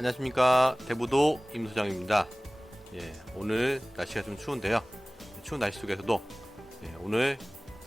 안녕하십니까 대부도 임소장입니다. 예, 오늘 날씨가 좀 추운데요. 추운 날씨 속에서도 예, 오늘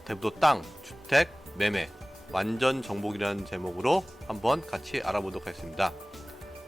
대부도 땅 주택 매매 완전 정복이라는 제목으로 한번 같이 알아보도록 하겠습니다.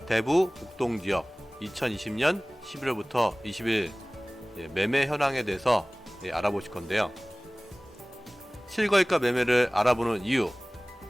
대부 북동 지역 2020년 11월부터 20일 예, 매매 현황에 대해서 예, 알아보실 건데요. 실거래가 매매를 알아보는 이유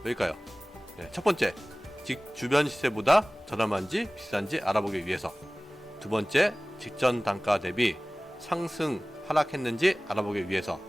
왜일까요? 예, 첫 번째, 직 주변 시세보다 저렴한지 비싼지 알아보기 위해서. 두 번째, 직전 단가 대비 상승 하락했는지 알아보기 위해서.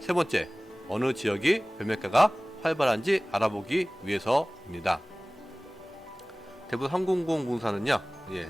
세 번째, 어느 지역이 매매가가 활발한지 알아보기 위해서입니다. 대부 300 부동산은요, 예,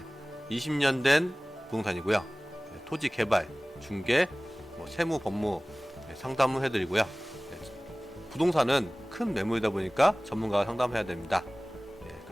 20년 된 부동산이고요. 예, 토지 개발, 중개, 뭐 세무, 법무 예, 상담을 해드리고요. 예, 부동산은 큰 매물이다 보니까 전문가가 상담해야 됩니다.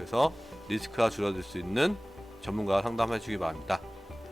예, 그래서 리스크가 줄어들 수 있는 전문가가 상담해 주기 바랍니다.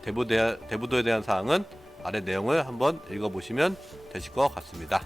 대부도에, 대부도에 대한 사항은 아래 내용을 한번 읽어보시면 되실 것 같습니다.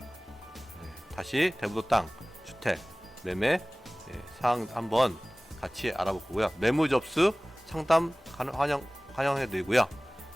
네, 다시 대부도 땅, 주택, 매매 예, 사항 한번 같이 알아보고요. 매물 접수 상담 간- 환영, 환영해 드리고요.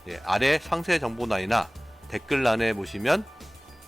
예, 아래 상세 정보란이나 댓글란에 보시면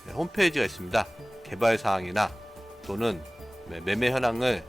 네, 홈페이지가 있습니다. 개발 사항이나 또는 매- 매매 현황을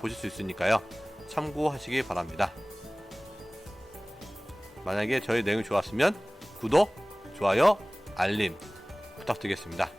보실 수 있으니까요. 참고하시기 바랍니다. 만약에 저희 내용이 좋았으면 구독, 좋아요, 알림 부탁드리겠습니다.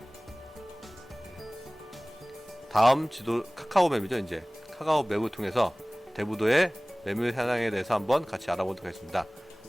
다음 지도 카카오 맵이죠. 이제 카카오 맵을 통해서 대부도의 매물 현황에 대해서 한번 같이 알아보도록 하겠습니다.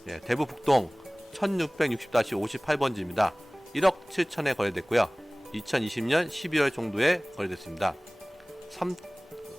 예, 대부 북동 1660-58번지입니다. 1억 7천에 거래됐고요. 2020년 12월 정도에 거래됐습니다. 3,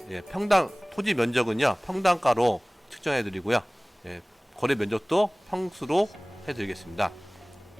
예, 평당 토지 면적은요 평당가로 측정해 드리고요. 예, 거래 면적도 평수로 해 드리겠습니다.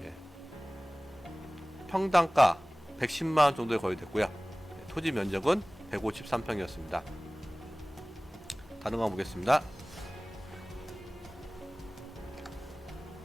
예, 평당가 110만 원 정도에 거래됐고요. 예, 토지 면적은 153평이었습니다. 다른 거 보겠습니다.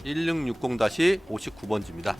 1660-59번지입니다.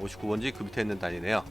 59번지 그 밑에 있는 단위네요.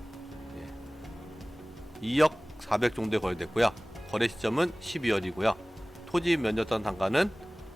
2억 400 정도에 거래됐고요. 거래 시점은 12월이고요. 토지 면적당 단가는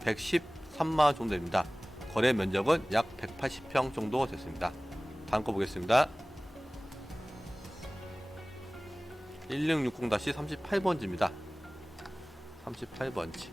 113만 원 정도입니다. 거래 면적은 약 180평 정도 됐습니다. 다음 거 보겠습니다. 1660-38번지입니다. 38번지.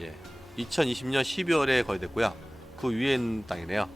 예. 2020년 12월에 거래됐고요. 그 위에 있는 땅이네요.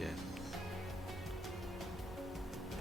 예.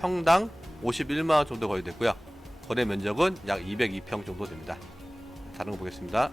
평당 51만 원 정도 거래됐고요. 거래 면적은 약 202평 정도 됩니다. 다른 거 보겠습니다.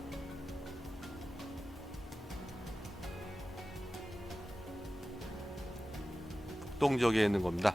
북동 지역에 있는 겁니다.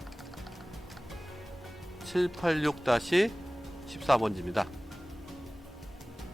786-14번지입니다.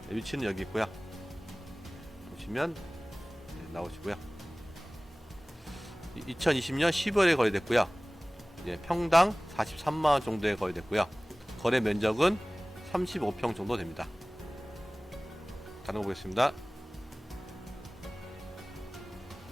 위치는 여기 있고요. 보시면 네, 나오시고요. 2020년 10월에 거래됐고요. 예, 평당 43만 원 정도에 거래됐고요. 거래 면적은 35평 정도 됩니다. 다른 거 보겠습니다.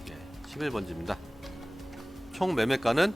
예, 11번지입니다. 총 매매가는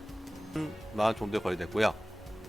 1만 원 정도에 거래됐고요.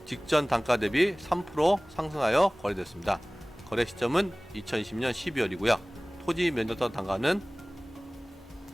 직전 단가 대비 3% 상승하여 거래됐습니다. 거래 시점은 2020년 12월이고요. 토지 면적당 단가는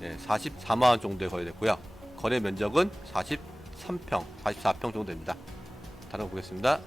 예, 44만 원 정도에 거래됐고요. 거래 면적은 43평, 44평 정도 됩니다. 다른 거 보겠습니다.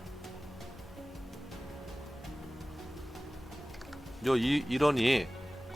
요 이, 일원이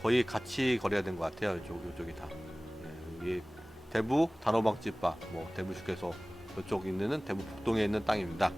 거의 같이 거래가 된것 같아요. 이쪽 이쪽이 다. 예, 대부 단호박집바, 뭐 대부 주께서 이쪽 있는 대부 북동에 있는 땅입니다.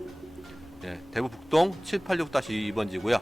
예, 대부 북동 786-2번 지고요.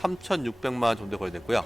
3,600만 원 정도 거래됐고요.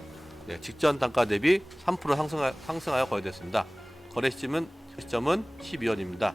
예, 직전 단가 대비 3% 상승하, 상승하여 거래됐습니다. 거래 시점은 시점은 12월입니다.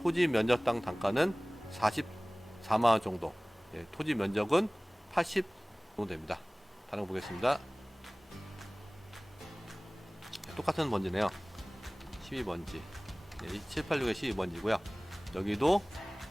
토지 면적 땅 단가는 44만 원 정도. 예, 토지 면적은 80 정도 됩니다. 거 보겠습니다. 똑같은 번지네요. 12번지. 예, 786의 12번지고요. 여기도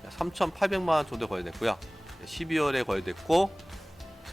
3,800만 원 정도 거래됐고요. 12월에 거래됐고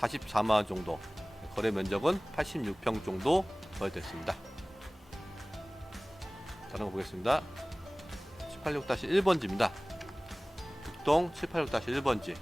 44만 원 정도. 거래 면적은 86평 정도 거래됐습니다. 다른 거 보겠습니다. 786-1번지입니다. 북동 786-1번지.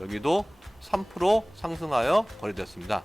여기도 3% 상승하여 거래되었습니다.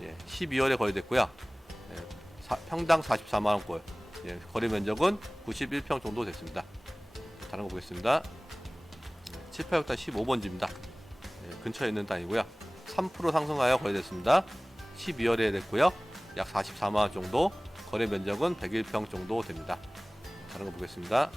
예, 12월에 거래됐고요. 사- 평당 44만 원꼴. 예, 거래 면적은 91평 정도 됐습니다. 다른 거 보겠습니다. 78학단 15번지입니다. 예, 근처에 있는 땅이고요. 3% 상승하여 거래됐습니다. 12월에 됐고요. 약 44만 원 정도. 거래 면적은 101평 정도 됩니다. 다른 거 보겠습니다.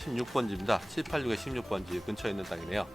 16번지입니다. 786의 16번지 근처에 있는 땅이네요.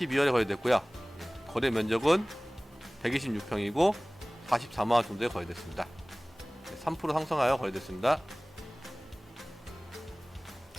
예. 12월에 거래됐고요. 예. 거래 면적은 126평이고 44만 원 정도에 거래됐습니다. 예, 3% 상승하여 거래됐습니다.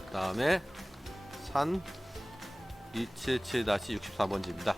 그 다음에 산 277-64번지입니다.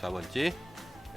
64번지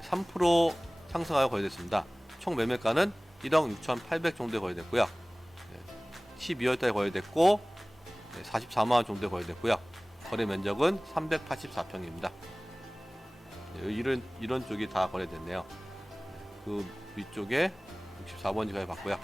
3% 상승하여 거래됐습니다. 총 매매가는 1억 6,800 정도에 거래됐고요. 12월달에 거래됐고 44만 원 정도에 거래됐고요. 거래 면적은 384평입니다. 이런 이런 쪽이 다 거래됐네요. 그 위쪽에 64번지가 봤고요.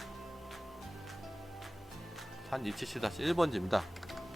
한 277-1번지입니다.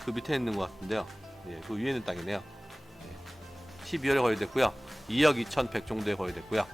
그 밑에 있는 것 같은데요. 예, 그 위에 있는 땅이네요. 예, 12월에 거래됐고요. 2억 2,100 정도에 거래됐고요.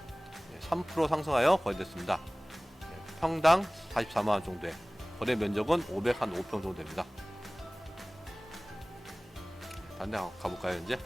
예, 3% 상승하여 거래됐습니다. 예, 평당 44만 원 정도에 거래 면적은 505평 정도 됩니다. 다른 데 가- 가볼까요, 이제?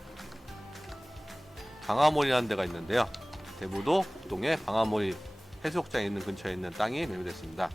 강화몰이라는 데가 있는데요. 대부도 동에 강화몰이 해수욕장에 있는 근처에 있는 땅이 매매됐습니다.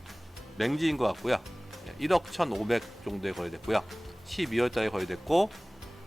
맹지인 것 같고요. 예, 1억 1,500 정도에 거래됐고요. 12월 달에 거래됐고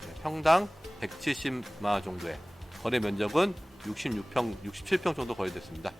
예, 평당 170만 원 정도에 거래 면적은 66평, 67평 정도 거래됐습니다.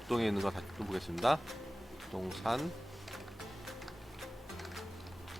북동에 있는 거 다시 또 보겠습니다. 북동산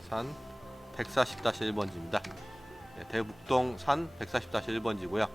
산 140-1번지입니다. 대북동 산 140-1번지고요.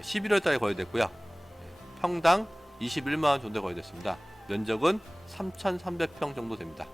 11월 달에 거래됐고요. 예, 평당 21만 원 정도 거래됐습니다. 면적은 3,300평 정도 됩니다.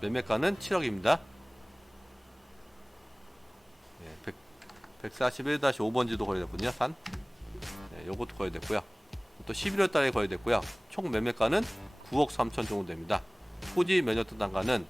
매매가는 7억입니다. 예, 141-5번지도 거래됐군요. 산. 네, 요것도 거래됐고요. 또 11월 달에 거래됐고요. 총 매매가는 9억 3천 정도 됩니다. 토지 면적 단가는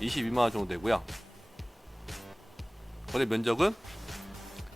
22만 원 정도 되고요. 거래 면적은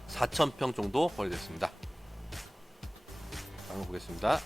4,000평 정도 거래됐습니다. 다음 거 보겠습니다.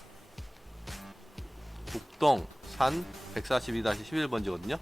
북동 산 142-11번지거든요.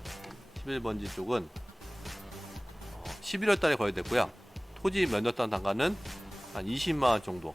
11번지 쪽은 11월 달에 거래됐고요. 토지 면적당 단가는 한 20만 원 정도.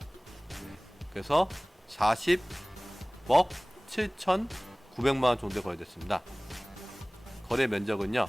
네, 그래서 40억 7,900만 원 정도에 거래됐습니다. 거래 면적은요.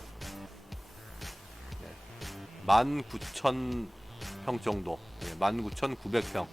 19,000평 정도, 네, 19,900평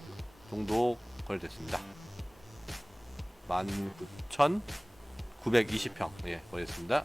정도 거래됐습니다. 19,920평 예, 거래됐습니다.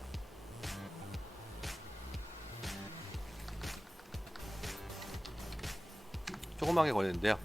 조그맣게 거래했는데요.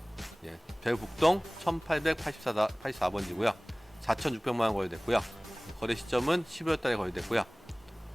예, 대북동 1884번지고요. 4,600만 원 거래됐고요. 거래 시점은 12월 달에 거래됐고요.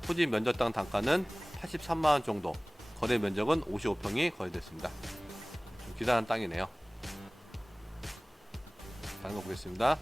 토지 면적당 단가는 83만 원 정도. 거래 면적은 55평이 거래됐습니다. 좀 기다란 땅이네요. 다른 거 보겠습니다.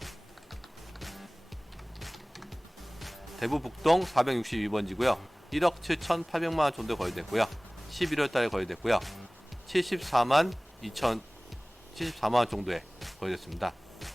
대부 북동 462번지고요. 1억 7,800만 원 정도 거래됐고요. 11월 달에 거래됐고요. 74만 2천 74만 원 정도에 거래됐습니다.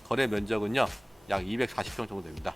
거래 면적은요 약 240평 정도 됩니다.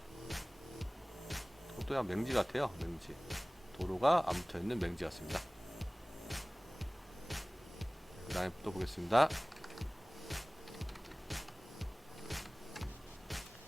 또 그냥 맹지 같아요. 맹지 도로가 안 붙어 있는 맹지 같습니다. 그 다음에 또 보겠습니다.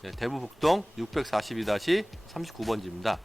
네, 대부 북동 642-39번지입니다.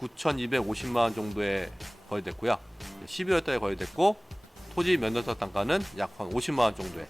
9,250만 원 정도에 거래됐고요. 12월 달에 거래됐고 토지 면적적 단가는 약 한 50만 원 정도에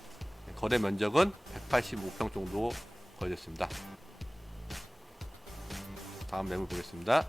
거래 면적은 185평 정도 거래됐습니다. 다음 매물 보겠습니다.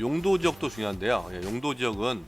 용도 지역도 중요한데요. 예, 용도 지역은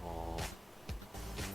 어,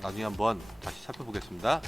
나중에 한번 다시 살펴보겠습니다.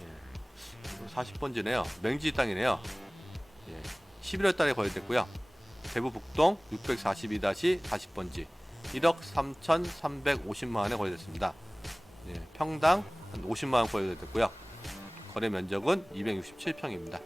예, 40번지네요. 맹지 땅이네요. 예, 11월 달에 거래됐고요. 대부 북동 642-40번지 1억 3,350만 원에 거래됐습니다. 예, 평당 한 50만 원 거래됐고요. 거래 면적은 267평입니다.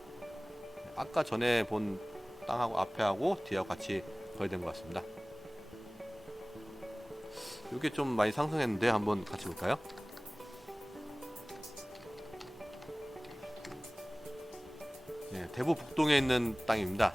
아까 전에 본 땅하고 앞에하고 뒤하고 같이 거래된 것 같습니다. 이게 좀 많이 상승했는데 한번 같이 볼까요? 예, 대구 북동에 있는 땅입니다.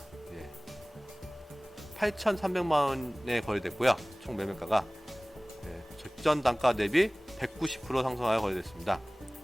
예. 8,300만 원에 거래됐고요. 총 매매가가 예, 적전 단가 대비 190% 상승하여 거래됐습니다.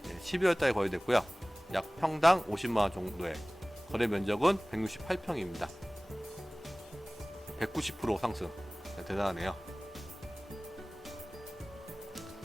예, 12월 달에 거래됐고요. 약 평당 50만 원 정도의 거래 면적은 168평입니다. 190% 상승. 네, 대단하네요.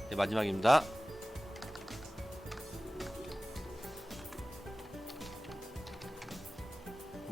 네, 마지막입니다.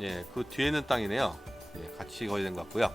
예, 그 뒤에 있는 땅이네요. 예, 같이 거래된 것 같고요.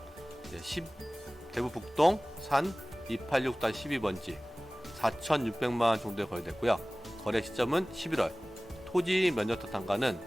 예, 10, 대구 북동 산 286-12번지 4,600만 원 정도에 거래됐고요. 거래 시점은 11월. 토지 면적 단가는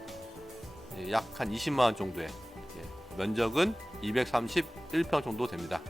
예, 약한 20만 원 정도의 예, 면적은 231평 정도 됩니다.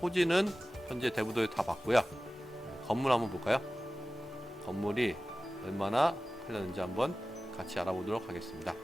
토지는 현재 대부도에 다 봤고요. 건물 한번 볼까요? 건물이 얼마나 팔렸는지 한번 같이 알아보도록 하겠습니다.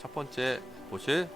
첫 번째 보실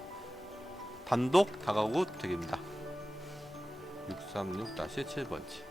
단독 다가구 댁입니다. 636-7번지.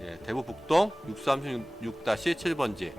예, 대구 북동 636-7번지.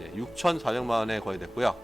예, 6,400만 원에 거래됐고요.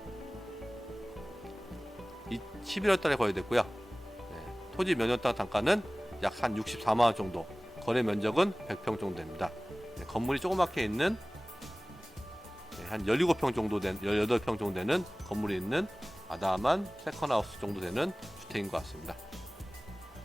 이 11월 달에 거래됐고요. 예, 토지 면적당 단가는 약 한 64만 원 정도. 거래 면적은 100평 정도 됩니다. 예, 건물이 조그맣게 있는 예, 한 17평 정도 된 18평 정도 되는 건물이 있는 아담한 세컨하우스 정도 되는 주택인 것 같습니다.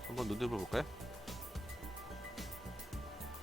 한번 눈을 볼까요?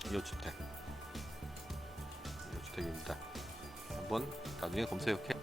이 주택. 이 주택입니다. 한번 나중에 검색해.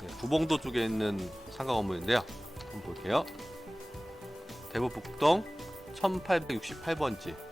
네, 구봉도 쪽에 있는 상가 건물인데요. 한번 볼게요. 대구 북동 1868번지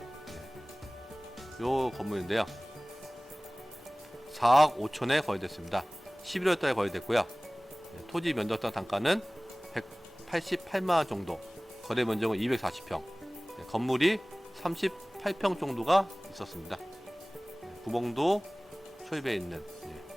요 건물인데요. 4억 5천에 거래됐습니다. 11월 달에 거래됐고요. 네, 토지 면적당 단가는 188만 원 정도. 거래 면적은 240평. 네, 건물이 38평 정도가 있었습니다. 네, 구봉도 초입에 있는 예.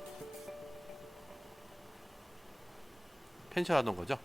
펜션 하던 거죠.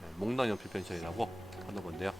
네, 몽당 연필 펜션이라고 하는 건데요.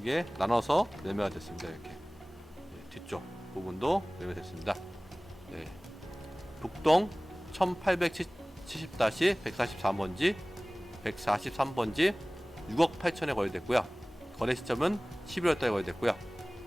이게 나눠서 매매가 됐습니다. 이렇게 예, 뒤쪽 부분도 매매됐습니다. 네. 북동 1870-144번지 143번지 6억 8천에 거래됐고요. 거래 시점은 11월 달에 거래됐고요.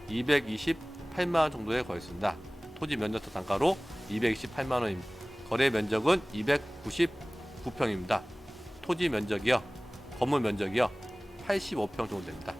228만 원 정도에 거래했습니다. 토지 면적 단가로 228만 원입니다. 거래 면적은 299평입니다. 토지 면적이요. 건물 면적이요. 85평 정도 됩니다.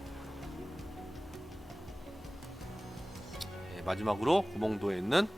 마지막으로 구봉도에 있는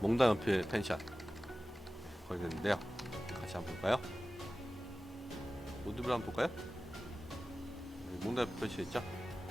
몽당 연필 펜션 거래됐는데요. 같이 한번 볼까요? 모드를 한번 볼까요? 여기 몽당 연필 펜션 있죠?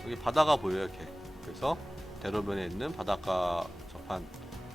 여기 바다가 보여요 이렇게. 그래서 대로변에 있는 바닷가 접한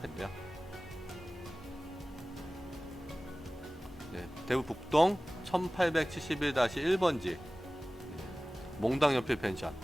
펜인데요. 네, 대구 북동 1871-1번지 몽당 연필 펜션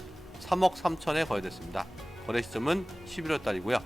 3억 3천에 거래됐습니다. 거래 시점은 11월 달이고요.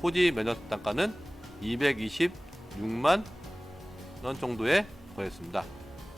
토지 면적 단가는 226만 원 정도에 거래했습니다.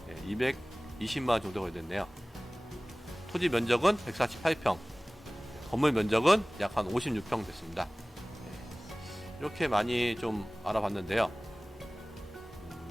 예, 220만 원 정도 거래됐네요. 토지 면적은 148평, 건물 면적은 약 한 56평 됐습니다. 예, 이렇게 많이 좀 알아봤는데요. 음,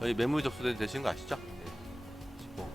저희 매물 접수대 되신 거 아시죠? 예, 뭐,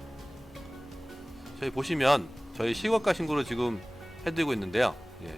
저희 보시면 저희 시거가 신고를 지금 해드리고 있는데요. 예,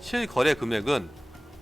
실거래 금액은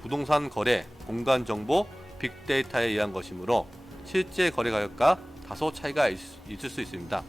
부동산 거래, 공간 정보, 빅데이터에 의한 것이므로 실제 거래 가격과 다소 차이가 있, 있을 수 있습니다.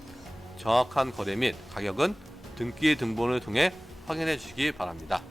정확한 거래 및 가격은 등기 등본을 통해 확인해 주시기 바랍니다.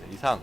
네, 이상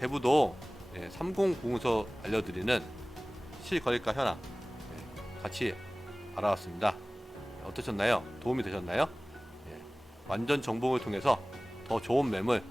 대부도 예, 3090에서 알려드리는 실거래가 현황 예, 같이 알아봤습니다. 어떠셨나요? 도움이 되셨나요? 예, 완전 정보를 통해서 더 좋은 매물,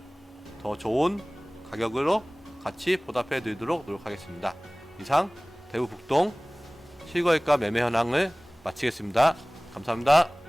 더 좋은 가격으로 같이 보답해 드리도록 노력하겠습니다. 이상 대구 북동 실거래가 매매 현황을 마치겠습니다. 감사합니다.